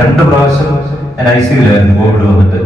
രണ്ട് പ്രാവശ്യം ഞാൻ ഐ സിയിലായിരുന്നു കോവിഡ് വന്നിട്ട്.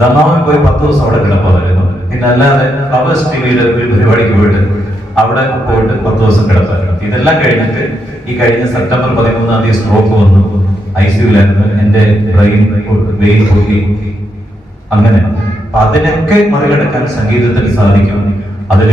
ദമാമിൽ പോയി പത്ത് ദിവസം അവിടെ കിടപ്പായിരുന്നു പിന്നെ അല്ലാതെ ഫ്ലവേഴ്സ് ടിവിയിൽ ഒരു പരിപാടിക്ക് പോയിട്ട് അവിടെ പോയിട്ട് പത്ത് ദിവസം കിടപ്പായിരുന്നു ഇതെല്ലാം കഴിഞ്ഞിട്ട് ഈ കഴിഞ്ഞ സെപ്റ്റംബർ പതിമൂന്നാം തീയതി സ്ട്രോക്ക് വന്നു. ഐ സിയുലായിരുന്നു എന്റെ ബ്രെയിൻ വെയിൽ പൊട്ടി. അങ്ങനെ. അപ്പൊ അതിനൊക്കെ മറികടക്കാൻ സംഗീതത്തിൽ സാധിക്കും. അതിൽ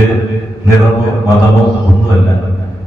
നിറമോ മതമോ ഒന്നുമല്ല.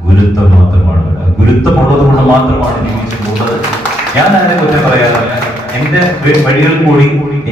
ഗുരുത്വം മാത്രമാണ്. ഗുരുത്വമുള്ളത് കൊണ്ട് മാത്രമാണ് പോകുന്നത്. ഞാൻ അതിനെ കുറ്റം പറയാറില്ല. എന്റെ വഴികൾ കൂടി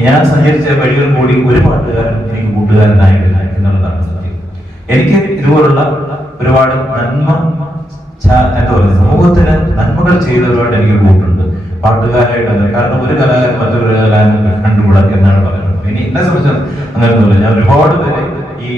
ഞാൻ സഞ്ചരിച്ച വഴികൾ കൂടി ഒരു പാട്ടുകാരൻ എനിക്ക് കൂട്ടുകാരനായിട്ടില്ല എന്നുള്ളതാണ് സത്യം. എനിക്ക് ഇതുപോലുള്ള ഒരുപാട് നന്മ എന്താ പറയുക സമൂഹത്തിന് നന്മകൾ ചെയ്തവരുമായിട്ട് എനിക്ക് കൂട്ടുണ്ട്. പാട്ടുകാരായിട്ടല്ല കാരണം ഒരു കലാകാരൻ മറ്റൊരു കലാകാരൻ കണ്ടുകൂടാ എന്നാണ് പറയുന്നത്. ഇനി എന്നെ സംബന്ധിച്ച് അങ്ങനെയൊന്നുമില്ല. ഞാൻ ഒരുപാട് പേര് ഈ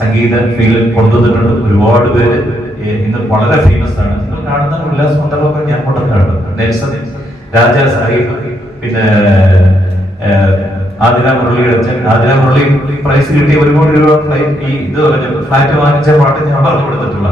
സംഗീത ഫീൽഡിൽ കൊണ്ടുവന്നിട്ടുണ്ട്. ഒരുപാട് പേര് ഇന്ന് വളരെ ഫേമസ് ആണ്. നിങ്ങൾ കാണുന്ന ഉല്ലാസ് മണ്ഡലമൊക്കെ ഞാൻ കൊണ്ടുവന്നിട്ടുണ്ട് നെൽസൺ രാജാ സാഹിബ് പിന്നെ ആദില ആതിര മുരളി അച്ഛൻ ആതിര മുരളി പ്രൈസ് കിട്ടിയ ഒരു കോടി രൂപ ഈ ഇത് ഫ്ലാറ്റ് വാങ്ങിച്ച പാട്ട് ഞാൻ പറഞ്ഞു കൊടുത്തിട്ടുള്ള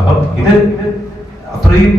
അപ്പം ഇത് അത്രയും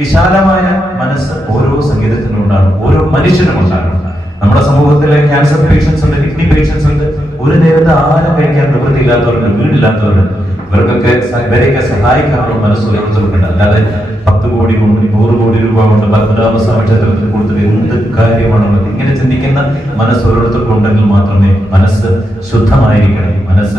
വിശാലമായ മനസ്സ് ഓരോ സംഗീതത്തിനും ഉണ്ടാകും ഓരോ മനുഷ്യനും ഉണ്ടാകണം. നമ്മുടെ സമൂഹത്തിലെ ക്യാൻസർ പേഷ്യൻസ് ഉണ്ട് കിഡ്നി പേഷ്യൻസ് ഉണ്ട്. ഒരു നേരത്തെ ആഹാരം കഴിക്കാൻ നിവൃത്തിയില്ലാത്തവരുണ്ട് വീടില്ലാത്തവരുണ്ട്. ഇവർക്കൊക്കെ ഇവരെയൊക്കെ സഹായിക്കാനുള്ള മനസ്സ് ഓരോരുത്തർക്കുണ്ട് അല്ലാതെ പത്ത് കോടി കൊണ്ട് നൂറ് കോടി രൂപ കൊണ്ട് പത്മനാഭസ്വാമി ക്ഷേത്രത്തിൽ കൊടുത്തത് എന്ത് കാര്യമാണുള്ളത്? ഇങ്ങനെ ചിന്തിക്കുന്ന മനസ്സ് ഓരോരുത്തർക്കും ഉണ്ടെങ്കിൽ മാത്രമേ മനസ്സ് ശുദ്ധമായിരിക്കണം. മനസ്സ്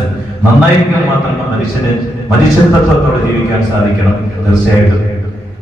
നന്നായിരിക്കാൻ മാത്രമേ മനുഷ്യന് മനുഷ്യത്വത്തോടെ ജീവിക്കാൻ സാധിക്കണം. തീർച്ചയായിട്ടും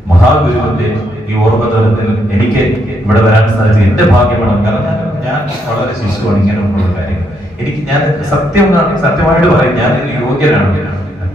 മഹാഗുരുവിന്റെ ഈ ഓർമ്മതലത്തിൽ എനിക്ക് ഇവിടെ വരാൻ സാധിച്ചത് എന്റെ ഭാഗ്യമാണ്. കാരണം ഞാൻ- വളരെ ശിശുവാണ്. ഇങ്ങനെയുള്ള കാര്യങ്ങൾ എനിക്ക് ഞാൻ സത്യം സത്യമായിട്ട് പറയും. ഞാൻ യോഗ്യനാണ്.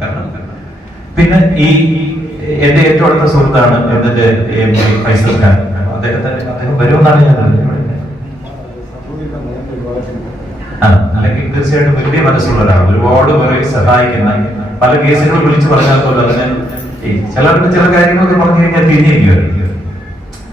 കാരണം പിന്നെ ഈ എന്റെ ഏറ്റവും അടുത്ത സുഹൃത്താണ് എന്നിട്ട് ഫൈസൽ ഖാൻ. അദ്ദേഹത്തെ അദ്ദേഹം വരുമെന്നാണ് ഞാൻ അല്ലെങ്കിൽ തീർച്ചയായിട്ടും വലിയ മനസ്സുള്ള ഒരാൾ ഒരുപാട് പേരെ സഹായിക്കുന്ന പല കേസുകളും വിളിച്ചു പറഞ്ഞാൽ പോലും അതിന് ചിലർക്ക് ചില കാര്യങ്ങളൊക്കെ പറഞ്ഞു കഴിഞ്ഞാൽ തിരിഞ്ഞിരിക്കുമായിരുന്നു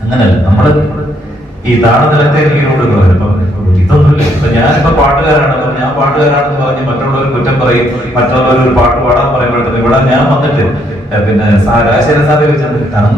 അങ്ങനല്ല നമ്മൾ ഈ രീതിയിലൂടെ ഇപ്പൊ ഇതൊന്നുമില്ല. ഇപ്പൊ ഞാനിപ്പോ പാട്ടുകാരാണ് അപ്പൊ ഞാൻ പാട്ടുകാരാണെന്ന് പറഞ്ഞ് മറ്റുള്ളവർ കുറ്റം പറയും മറ്റുള്ളവർ ഒരു പാട്ട് പാടാൻ പറയുമ്പോഴത്തേക്ക് ഇവിടെ ഞാൻ വന്നിട്ട് പിന്നെ രാജശേഖരൻ സാറെ വെച്ചത്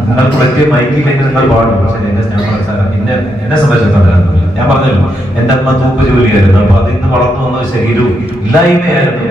നിങ്ങൾക്ക് പറ്റിയ മൈക്കില്ലെങ്കിൽ നിങ്ങൾ പാടും. പക്ഷെ എന്നെ ഞാൻ സാറ പിന്നെ എന്നെ സംബന്ധിച്ചിടത്തോളം ഞാൻ പറഞ്ഞല്ലോ എന്റെ അമ്മ തൂപ്പ് ജോലിയായിരുന്നു. അപ്പൊ അതിൽ നിന്ന് വളർന്നു വന്ന ശരീരവും ഇല്ലായ്മയായിരുന്നു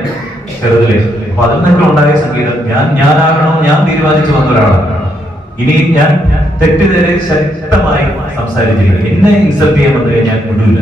ചെറുതിലെ. അപ്പൊ അതിൽ നിങ്ങൾ ഉണ്ടായ സംഗീതം ഞാൻ ഞാനാകണം ഞാൻ തീരുമാനിച്ചു വന്ന ഒരാളാണ്. ഇനി ഞാൻ തെറ്റിനെതിരെ ശക്തമായി സംസാരിച്ചിരിക്കും എന്നെ ഇൻസൾട്ട് ചെയ്യാൻ വന്നു കഴിഞ്ഞാൽ വിടൂല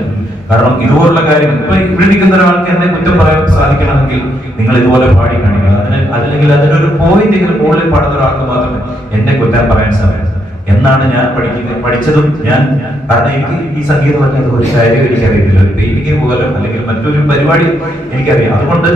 കാരണം ഇതുപോലുള്ള കാര്യം ഇപ്പൊ ഇവിടെ ഒരാൾക്ക് എന്നെ കുറ്റം പറയാൻ സാധിക്കണമെങ്കിൽ നിങ്ങൾ ഇതുപോലെ പാടി കാണിക്കുക അതിന് അല്ലെങ്കിൽ അതിനൊരു പോയിന്റ് എങ്കിലും മുകളിൽ പാടുന്ന ഒരാൾക്ക് മാത്രമേ എന്നെ കുറ്റം പറയാൻ സാധിക്കൂ. എന്നാണ് ഞാൻ പഠിക്കുന്നത് പഠിച്ചതും ഞാൻ. കാരണം എനിക്ക് ഈ സംഗീതം അല്ലാതെ ഒരു കാര്യം എനിക്കറിയത്തില്ല ഒരു പെയിന്റിംഗ് പോലും അല്ലെങ്കിൽ മറ്റൊരു പരിപാടി എനിക്കറിയാം. അതുകൊണ്ട്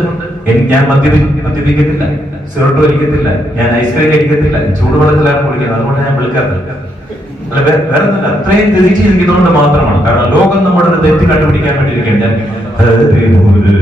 ഞാൻ മദ്യപി മദ്യപിക്കത്തില്ല. സിഗരറ്റ് വലിക്കത്തില്ല. ഞാൻ ഐസ്ക്രീം കഴിക്കത്തില്ല. ചൂടുവെള്ളത്തിലാണ് കുളിക്കുന്നത് അതുകൊണ്ട് ഞാൻ വിളിക്കാറില്ല അല്ല വേറെ ഒന്നുമില്ല അത്രയും തിരിച്ചിരിക്കുന്നതുകൊണ്ട് മാത്രമാണ്. കാരണം ലോകം നമ്മുടെ ഒരു തെറ്റ് കണ്ടുപിടിക്കാൻ വേണ്ടിയിരിക്കുകയാണ്. ഞാൻ മോഹനഗാനം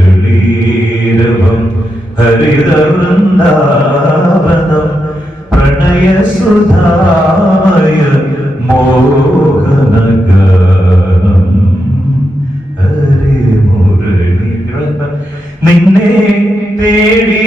നിന്നെ തേടി.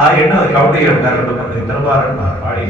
ആ എണ്ണ കൗണ്ട് ചെയ്യണം കാരണം പറഞ്ഞു, ഇത്ര പാടും. പാടി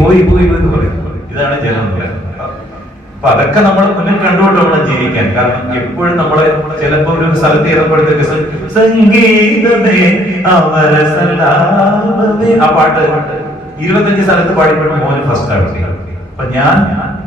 പോയി പോയി എന്ന് പറയും ഇതാണ് ജനം എന്ന് പറയുന്നത് അപ്പൊ അതൊക്കെ നമ്മൾ മുന്നിൽ കണ്ടുകൊണ്ട് വേണം ജീവിക്കാൻ. കാരണം എപ്പോഴും നമ്മളെ ചിലപ്പോ ഒരു സ്ഥലത്ത് ചെയ്യുമ്പോഴത്തേക്ക് സംഗീതമേ ആ പാട്ട് ഇരുപത്തഞ്ച് സ്ഥലത്ത് പാടിയപ്പോഴും മോന് ഫസ്റ്റ് ആണ് അപ്പൊ ഞാൻ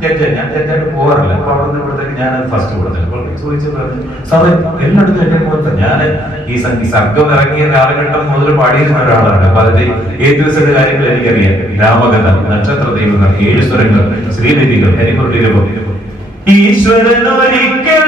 ജഡ്ജ് ഞാൻ ജഡ്ജായിട്ട് പോകാറില്ല. അപ്പൊ അവിടെ നിന്ന് ഞാൻ ഫസ്റ്റ് കൊടുത്തില്ല ചോദിച്ചു സാറേ എല്ലായിടത്തും എന്നെ പോലത്തെ ഞാൻ ഈ സർഗം ഇറങ്ങിയ കാലഘട്ടം മുതൽ പാടിയിരുന്ന ഒരാളാണ്. അപ്പൊ അതിന്റെ ഏ ദിവസത്തെ കാര്യങ്ങൾ എനിക്കറിയാം. രാമകഥ നക്ഷത്ര ദൈവങ്ങൾ ഏഴ് സ്വരങ്ങൾ ശ്രീനിധികൾ ഹരിമുരളിരവം. ഈശ്വരൻ ഒരിക്കൽ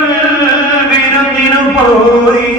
പോയി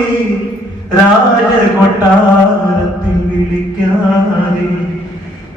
രാജകൊട്ടാരത്തിൽ വിളിക്കാതെ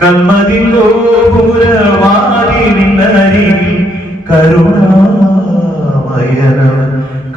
കന്മതി ഗോപുരവാരിൽ കരുണാമയന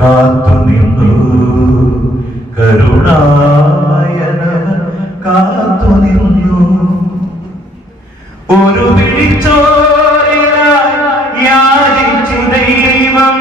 കാത്തു നിന്നു. കരുണാമയന കാത്തു നിന്നു. ഒരു വിളിച്ചോരിനായി യാചിച്ചു ദൈവം.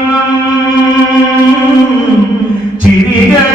ചിരികൾ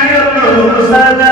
ഉയർന്നു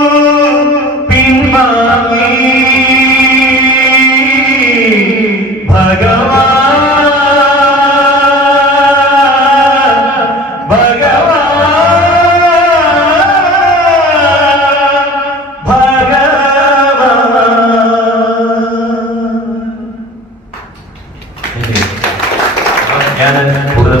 ഞാൻ കൂടുതൽ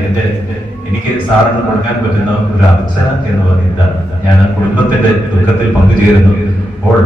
എന്റെ എനിക്ക് സാറിന് കൊടുക്കാൻ പറ്റുന്ന ഒരു അർച്ചന എന്ന് പറയുന്നത് ഞാൻ കുടുംബത്തിന്റെ ദുഃഖത്തിൽ പങ്കുചേരുന്നു അപ്പോൾ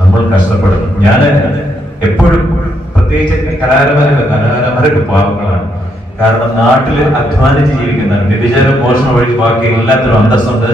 നമ്മൾ കഷ്ടപ്പെടുന്നു ഞാൻ എപ്പോഴും പ്രത്യേകിച്ച് കലാകാരന്മാരൊക്കെ കലാകാരന്മാരൊക്കെ പാവങ്ങളാണ്. കാരണം നാട്ടിൽ അധ്വാനിച്ച് ജീവിക്കുന്നതാണ് വ്യഭിചാര പോഷണം വഴി ബാക്കി എല്ലാത്തിനും അന്തസ്സുണ്ട്.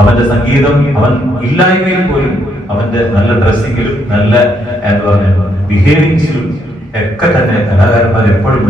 അവന്റെ സംഗീതം അവൻ ഇല്ലായ്മയിൽ പോലും അവന്റെ നല്ല ഡ്രസ്സിങ്ങിലും നല്ല എന്താ പറയുക ബിഹേവിങ്സിലും ഒക്കെ തന്നെ കലാകാരന്മാർ എപ്പോഴും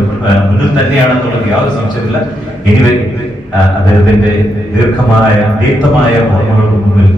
മുന്നിൽ തന്നെയാണെന്നുള്ളത് യാതൊരു സംശയമില്ല എനിവേ അദ്ദേഹത്തിന്റെ ദീർഘമായ ദീപ്തമായ ഓർമ്മകൾക്ക് മുമ്പിൽ